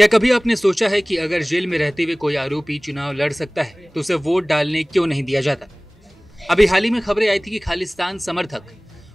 क्या कभी आपने सोचा है कि अगर जेल में रहते हुए कोई आरोपी चुनाव लड़ सकता है तो उसे वोट डालने क्यों नहीं दिया जाता? अभी हाल ही में खबरें आई थी कि खालिस्तान समर्थक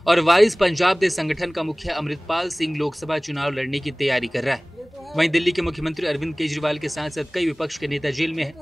और वारिस पंजाब दे संगठन का मुखिया अमृतपाल सिंह लोकसभा चुनाव लड़ने की तैयारी कर रहा है। वहीं दिल्ली के मुख्यमंत्री अरविंद केजरीवाल के साथ साथ कई विपक्ष के नेता जेल में हैं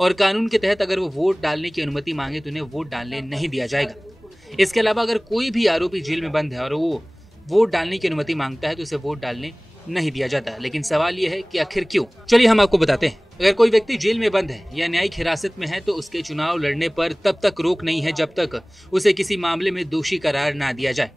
और कानून के तहत अगर वो वोट डालने की अनुमति मांगे तो उन्हें वोट डालने नहीं दिया जाएगा। इसके अलावा अगर कोई भी आरोपी जेल में बंद है और वो वोट डालने की अनुमति माँगता है तो उसे वोट डालने नहीं दिया जाता। लेकिन सवाल यह है कि आखिर क्यों? चलिए हम आपको बताते हैं। अगर कोई व्यक्ति जेल में बंद है या न्यायिक हिरासत में है तो उसके चुनाव लड़ने पर तब तक रोक नहीं है जब तक उसे किसी मामले में दोषी करार ना दिया जाए।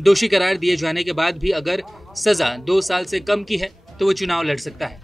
दोषी करार दिए जाने के बाद भी अगर सजा दो साल से कम की है तो वो चुनाव लड़ सकता है।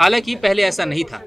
हालाँकि पहले ऐसा नहीं था।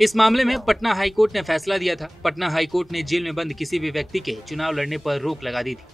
इस मामले में पटना हाईकोर्ट ने फैसला दिया था। पटना हाईकोर्ट ने जेल में बंद किसी भी व्यक्ति के चुनाव लड़ने पर रोक लगा दी थी।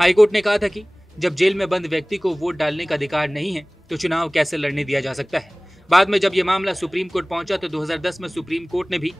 हाईकोर्ट ने कहा था कि जब जेल में बंद व्यक्ति को वोट डालने का अधिकार नहीं है तो चुनाव कैसे लड़ने दिया जा सकता है? बाद में जब यह मामला सुप्रीम कोर्ट पहुँचा तो 2010 में सुप्रीम कोर्ट ने भी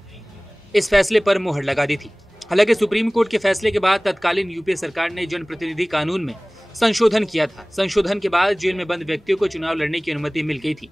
इस फैसले पर मोहर लगा दी थी। हालाँकि सुप्रीम कोर्ट के फैसले के बाद तत्कालीन यूपीए सरकार ने जनप्रतिनिधि कानून में संशोधन किया था। संशोधन के बाद जेल में बंद व्यक्तियों को चुनाव लड़ने की अनुमति मिल गई थी।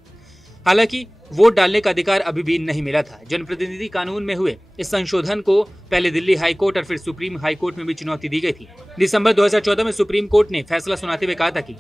हालाँकि वोट डालने का अधिकार अभी भी नहीं मिला था। जनप्रतिनिधि कानून में हुए इस संशोधन को पहले दिल्ली हाईकोर्ट और फिर सुप्रीम हाईकोर्ट में भी चुनौती दी गई थी। दिसंबर 2014 में सुप्रीम कोर्ट ने फैसला सुनाते हुए कहा था कि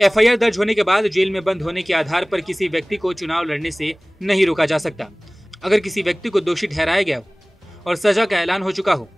एफआईआर दर्ज होने के बाद जेल में बंद होने के आधार पर किसी व्यक्ति को चुनाव लड़ने से नहीं रोका जा सकता। अगर किसी व्यक्ति को दोषी ठहराया गया हो और सजा का ऐलान हो चुका हो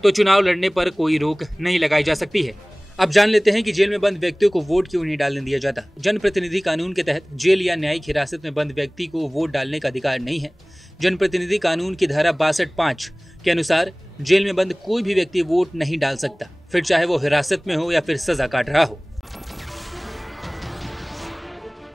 तो चुनाव लड़ने पर कोई रोक नहीं लगाई जा सकती है। अब जान लेते हैं कि जेल में बंद व्यक्तियों को वोट क्यों नहीं डालने दिया जाता? जनप्रतिनिधि कानून के तहत जेल या न्यायिक हिरासत में बंद व्यक्ति को वोट डालने का अधिकार नहीं है। जनप्रतिनिधि कानून की धारा बासठ पाँच के अनुसार जेल में बंद कोई भी व्यक्ति वोट नहीं डाल सकता, फिर चाहे वो हिरासत में हो या फिर सजा काट रहा हो।